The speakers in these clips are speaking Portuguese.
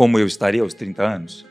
Como eu estaria aos 30 anos?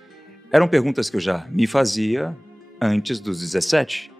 Eram perguntas que eu já me fazia antes dos 17.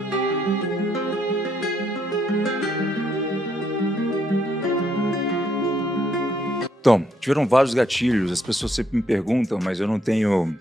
Então, tiveram vários gatilhos. As pessoas sempre me perguntam, mas eu não tenho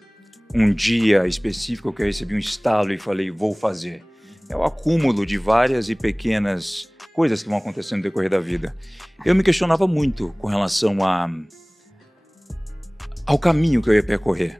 um dia específico que eu recebi um estalo e falei, vou fazer. É o acúmulo de várias e pequenas coisas que vão acontecendo no decorrer da vida. Eu me questionava muito com relação a, ao caminho que eu ia percorrer.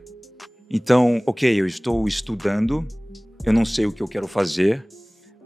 Então, ok, eu estou estudando, eu não sei o que eu quero fazer,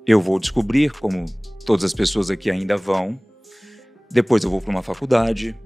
eu vou descobrir, como todas as pessoas aqui ainda vão. Depois eu vou para uma faculdade,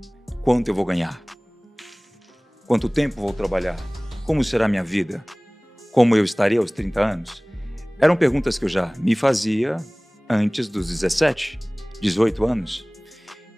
quanto eu vou ganhar? Quanto tempo vou trabalhar? Como será minha vida? Como eu estaria aos 30 anos? Eram perguntas que eu já me fazia antes dos 17, 18 anos.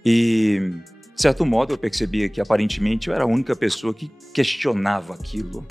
E, de certo modo, eu percebia que aparentemente eu era a única pessoa que questionava aquilo.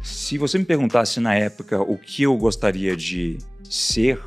Se você me perguntasse na época o que eu gostaria de ser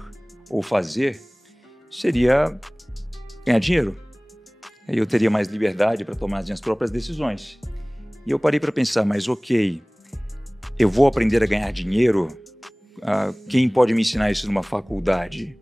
ou fazer, seria ganhar dinheiro. Aí eu teria mais liberdade para tomar as minhas próprias decisões. E eu parei para pensar, mas ok, eu vou aprender a ganhar dinheiro ah, quem pode me ensinar isso numa faculdade?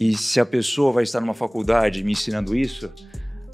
E se a pessoa vai estar numa faculdade me ensinando isso,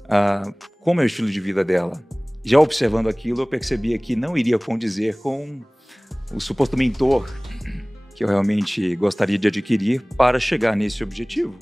ah, como é o estilo de vida dela? Já observando aquilo, eu percebia que não iria condizer com o suposto mentor que eu realmente gostaria de adquirir para chegar nesse objetivo.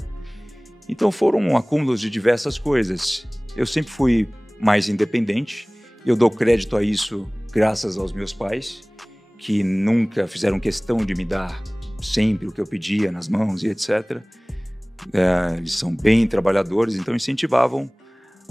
Então foram acúmulos de diversas coisas. Eu sempre fui mais independente, eu dou crédito a isso graças aos meus pais que nunca fizeram questão de me dar sempre o que eu pedia nas mãos e etc. É, eles são bem trabalhadores, então incentivavam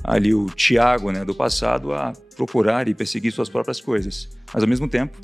ali o Tiago né, do passado a procurar e perseguir suas próprias coisas. Mas ao mesmo tempo,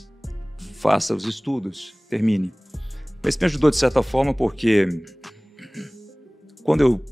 faça os estudos, termine. Isso me ajudou de certa forma porque quando eu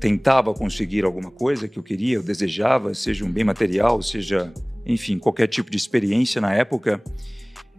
tentava conseguir alguma coisa que eu queria, eu desejava, seja um bem material, seja, enfim, qualquer tipo de experiência na época,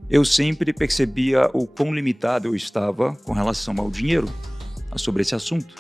eu sempre percebia o quão limitado eu estava com relação ao dinheiro, sobre esse assunto.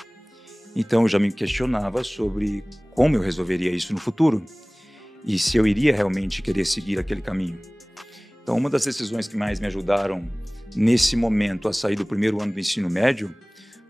Então eu já me questionava sobre como eu resolveria isso no futuro e se eu iria realmente querer seguir aquele caminho. Então, uma das decisões que mais me ajudaram nesse momento a sair do primeiro ano do ensino médio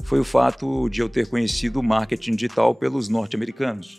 foi o fato de eu ter conhecido o marketing digital pelos norte-americanos.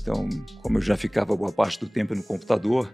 Então, como eu já ficava boa parte do tempo no computador,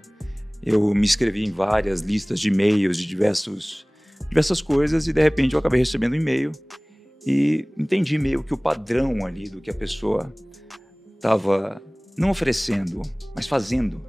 eu me inscrevi em várias listas de e-mails de diversos, diversas coisas e de repente eu acabei recebendo um e-mail e entendi meio que o padrão ali do que a pessoa estava não oferecendo, mas fazendo,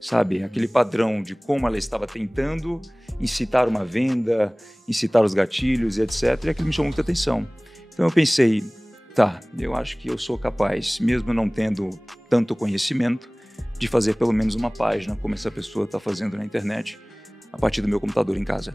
sabe? Aquele padrão de como ela estava tentando incitar uma venda, incitar os gatilhos e etc. E aquilo me chamou muita atenção. Então eu pensei, tá, eu acho que eu sou capaz, mesmo não tendo tanto conhecimento, de fazer pelo menos uma página, como essa pessoa está fazendo na internet, a partir do meu computador em casa.